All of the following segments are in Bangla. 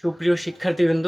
সুপ্রিয় শিক্ষার্থীবৃন্দ,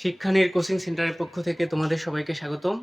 শিক্ষানীর কোচিং সেন্টারের পক্ষ থেকে তোমাদের সবাইকে স্বাগতম।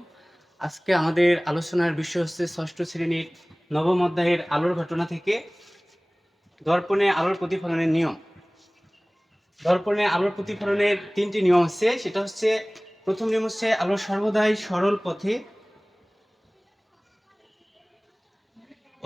আজকে আমাদের আলোচনার বিষয় হচ্ছে ষষ্ঠ শ্রেণির নবম অধ্যায়ের আলোর ঘটনা থেকে দর্পণে আলোর প্রতিফলনের নিয়ম। দর্পণে আলোর প্রতিফলনের তিনটি নিয়ম আছে, সেটা হচ্ছে প্রথম নিয়ম হচ্ছে আলো সর্বদাই সরল পথে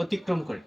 অতিক্রম করে।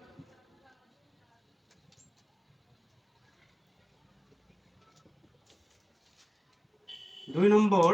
দুই নম্বর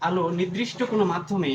আলো নির্দিষ্ট কোনো মাধ্যমে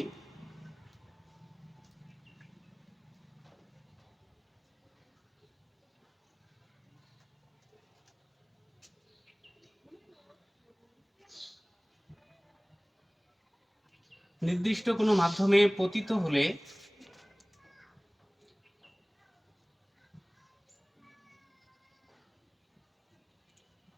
নির্দিষ্ট কোনো মাধ্যমে পতিত হলে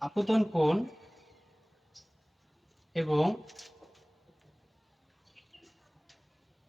আপতন কোণ এবং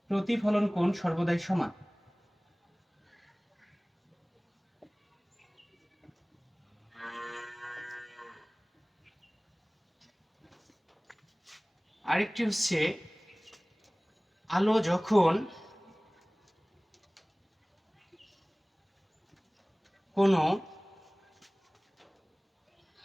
প্রতিফলন কোণ সর্বদাই সমান। আরেকটি হচ্ছে আলো যখন কোনো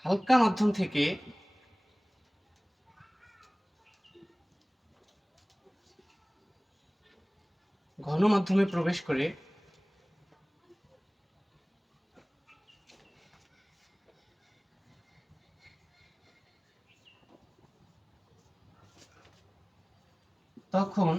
হালকা মাধ্যম থেকে ঘন মাধ্যমে প্রবেশ করে তখন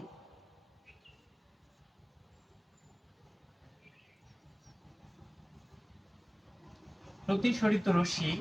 প্রতিসরিত রশ্মি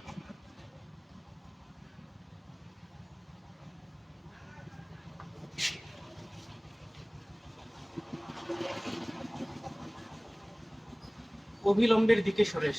অবিলম্বের দিকে সরে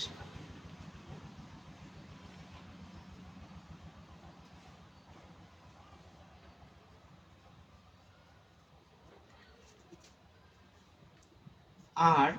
আর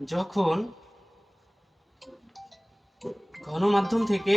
যখন ঘন মাধ্যম থেকে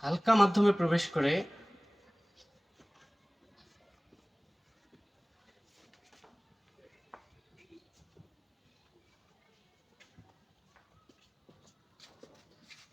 হালকা মাধ্যমে প্রবেশ করে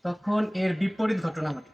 তখন এর বিপরীত ঘটনা ঘটে।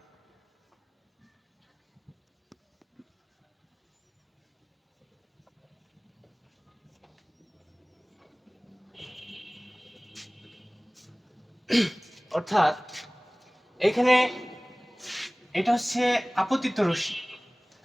অর্থাৎ এখানে এটা হচ্ছে আপতিত রশ্মি।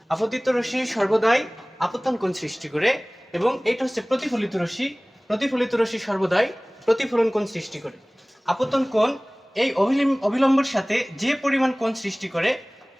আপতিত রশ্মি সর্বদাই আপতন কোণ সৃষ্টি করে এবং এটা হচ্ছে প্রতিফলিত রশ্মি। প্রতিফলিত রশ্মি সর্বদাই প্রতিফলন কোণ সৃষ্টি করে। আপতন কোণ এই অবিলম্ব অবিলম্বের সাথে যে পরিমাণ কোণ সৃষ্টি করে,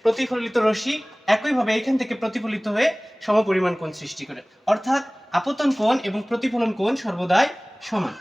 প্রতিফলিত রশ্মি একইভাবে এখান থেকে প্রতিফলিত হয়ে সমপরিমাণ কোণ সৃষ্টি করে। অর্থাৎ আপতন কোণ এবং প্রতিফলন কোণ সর্বদাই সমান।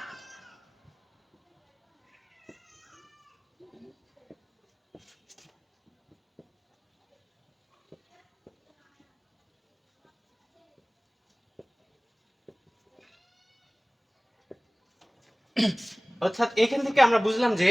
অর্থাৎ এখান থেকে আমরা বুঝলাম যে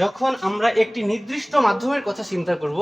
যখন আমরা একটি নির্দিষ্ট মাধ্যমের কথা চিন্তা করব,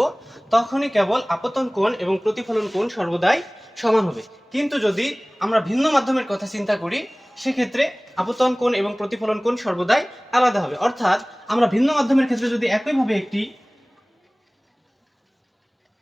তখনই কেবল আপতন কোণ এবং প্রতিফলন কোণ সর্বদাই সমান হবে। কিন্তু যদি আমরা ভিন্ন মাধ্যমের কথা চিন্তা করি, সেক্ষেত্রে আপতন কোণ এবং প্রতিফলন কোণ সর্বদাই আলাদা হবে। অর্থাৎ আমরা ভিন্ন মাধ্যমের ক্ষেত্রে যদি একইভাবে একটি,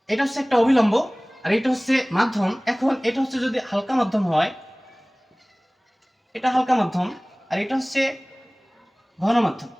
এটা হচ্ছে একটা অবিলম্ব আর এটা হচ্ছে মাধ্যম। এখন এটা হচ্ছে যদি হালকা মাধ্যম হয়, এটা হালকা মাধ্যম আর এটা হচ্ছে ঘন মাধ্যম।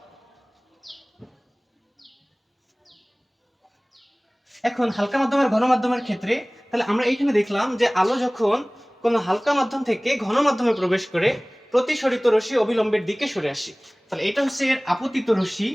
এখন হালকা মাধ্যম আর ঘন মাধ্যমের ক্ষেত্রে, তাহলে আমরা এইখানে দেখলাম যে আলো যখন কোনো হালকা মাধ্যম থেকে ঘন মাধ্যমে প্রবেশ করে, প্রতিসরিত রশ্মি অবিলম্বের দিকে সরে আসে। তাহলে এটা হচ্ছে এর আপতিত রশ্মি।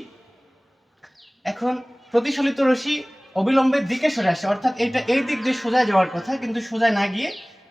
এখন প্রতিসলিত রশ্মি অবিলম্বের দিকে সরে আসে, অর্থাৎ এটা এই দিক দিয়ে সোজা যাওয়ার কথা, কিন্তু সোজা না গিয়ে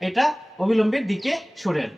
এটা অবিলম্বের দিকে সরে এলো।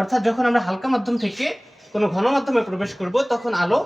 অর্থাৎ যখন আমরা হালকা মাধ্যম থেকে কোনো ঘন মাধ্যমে প্রবেশ করব, তখন আলো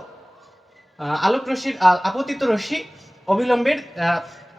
আলোক রশ্মির আপতিত রশ্মি অবিলম্বের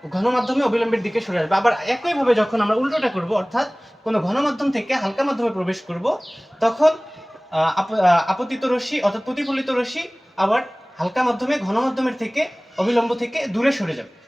ঘন মাধ্যমে অবিলম্বের দিকে সরে আসবে। আবার একইভাবে যখন আমরা উল্টোটা করব, অর্থাৎ কোনো ঘন মাধ্যম থেকে হালকা মাধ্যমে প্রবেশ করব, তখন আপ- আপতিত রশ্মি অর্থাৎ প্রতিফলিত রশ্মি আবার হালকা মাধ্যমে ঘন মাধ্যমের থেকে অবিলম্ব থেকে দূরে সরে যাবে।